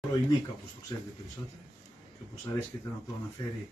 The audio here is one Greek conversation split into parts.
πρωινίκα, όπως το ξέρετε περισσότερο, και όπως αρέσκεται να το αναφέρει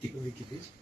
και ο διοικητής,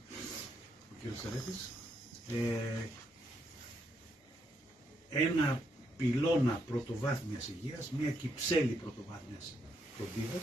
ο κ. Σερέτης, ε, ένα πυλώνα πρωτοβάθμιας υγείας, μια κυψέλη πρωτοβάθμιας φροντίδας,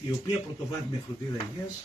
η οποία πρωτοβάθμια φροντίδα υγείας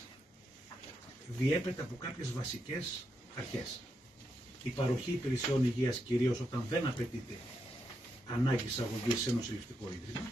διέπεται από κάποιες βασικές αρχές. Η παροχή υπηρεσιών υγείας κυρίως όταν δεν απαιτείται ανάγκη εισαγωγής σε νοσηλευτικό ίδρυμα,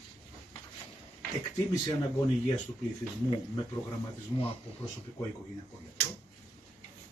εκτίμηση αναγκών υγείας του πληθυσμού με προγραμματισμό από προσωπικό οικογενειακό γιατρό,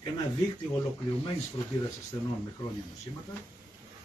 ένα δίκτυο ολοκληρωμένης φροντίδας ασθενών με χρόνια νοσήματα,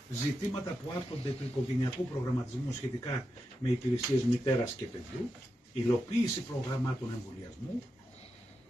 ζητήματα που άπτονται του οικογενειακού προγραμματισμού σχετικά με υπηρεσίες μητέρας και παιδιού, υλοποίηση προγραμμάτων εμβολιασμού,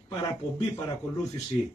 παραπομπή, παρακολούθηση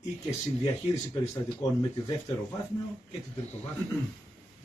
ή και συνδιαχείριση περιστατικών με τη δεύτερο βάθμιο και την τριτοβάθμιο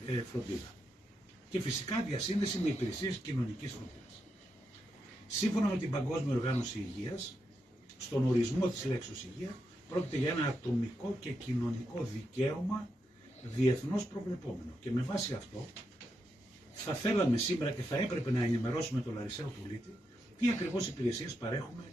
ε, φροντίδα. Και φυσικά διασύνδεση με υπηρεσίες κοινωνικής φροντίδα. Σύμφωνα με την Παγκόσμια Οργάνωση Υγείας, στον ορισμό της λέξης υγεία, πρόκειται για ένα ατομικό και κοινωνικό δικαίωμα διεθνώς προβλεπόμενο. Και με βάση αυτό, θα θέλαμε σήμερα και θα έπρεπε να ενημερώσουμε τον Λαρισαίο πολίτη τι ακριβώς υπηρεσίες παρέχουμε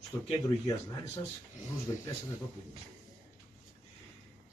στο κέντρο υγείας Λάρισας, Ρούσβελ 4 εδώ που είμαστε.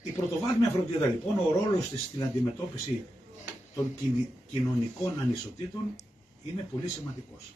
Η πρωτοβάθμια φροντίδα λοιπόν, ο ρόλος της στην αντιμετώπιση των κοινωνικών ανισοτήτων είναι πολύ σημαντικός.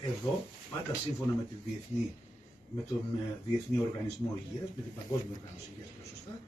Εδώ, πάντα σύμφωνα με, τη διεθνή, με τον ε, Διεθνή Οργανισμό Υγείας, με την Παγκόσμια Οργάνωση Υγείας πιο σωστά,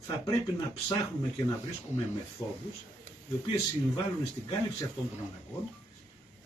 θα πρέπει να ψάχνουμε και να βρίσκουμε μεθόδους οι οποίες συμβάλλουν στην κάλυψη αυτών των αναγκών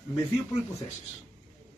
με δύο προϋποθέσεις.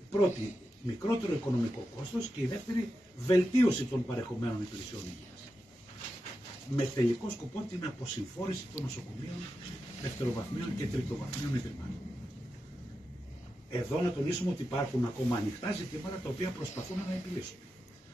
Η πρώτη, μικρότερο οικονομικό κόστος και η δεύτερη, βελτίωση των παρεχομένων υπηρεσιών υγείας με τελικό σκοπό την αποσυμφόρηση των νοσοκομείων δευτεροβαθμίων και τριτοβαθμίων ιδρυμάτων. Εδώ να τονίσουμε ότι υπάρχουν ακόμα ανοιχτά ζητήματα τα οποία προσπαθούμε να επιλύσουμε.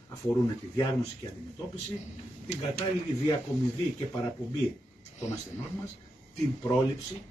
Αφορούν τη διάγνωση και αντιμετώπιση, την κατάλληλη διακομιδή και παραπομπή των ασθενών μας, την πρόληψη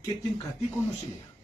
και την κατοίκον νοσηλεία.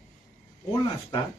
Όλα αυτά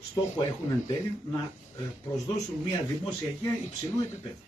στόχο έχουν εν τέλει να ε, προσδώσουν μια δημόσια υγεία υψηλού επίπεδου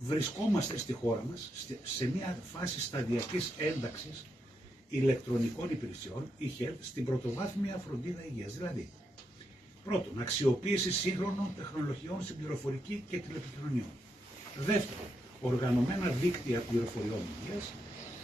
βρισκόμαστε στη χώρα μας σε μια φάση σταδιακής ένταξης ηλεκτρονικών υπηρεσιών, e-health, στην πρωτοβάθμια φροντίδα υγείας. Δηλαδή, πρώτον, αξιοποίηση σύγχρονων τεχνολογιών στην πληροφορική και τηλεπικοινωνιών. Δεύτερον, οργανωμένα δίκτυα πληροφοριών υγείας,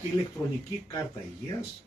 ηλεκτρονική κάρτα υγείας,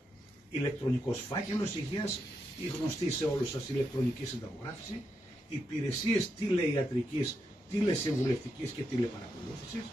ηλεκτρονικός φάκελος υγείας, η γνωστή σε όλους σας ηλεκτρονική συνταγογράφηση, υπηρεσίες τηλεϊατρικής τηλεσυμβουλευτικής και τηλεπαρακολούθησης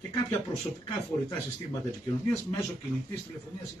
και κάποια προσωπικά φορητά συστήματα επικοινωνίας μέσω κινητής τηλεφωνίας ή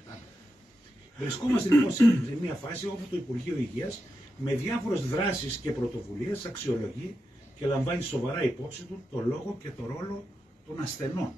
Βρισκόμαστε λοιπόν σε μια φάση όπου το Υπουργείο Υγείας με διάφορες δράσεις και πρωτοβουλίες αξιολογεί και λαμβάνει σοβαρά υπόψη του το λόγο και το ρόλο των ασθενών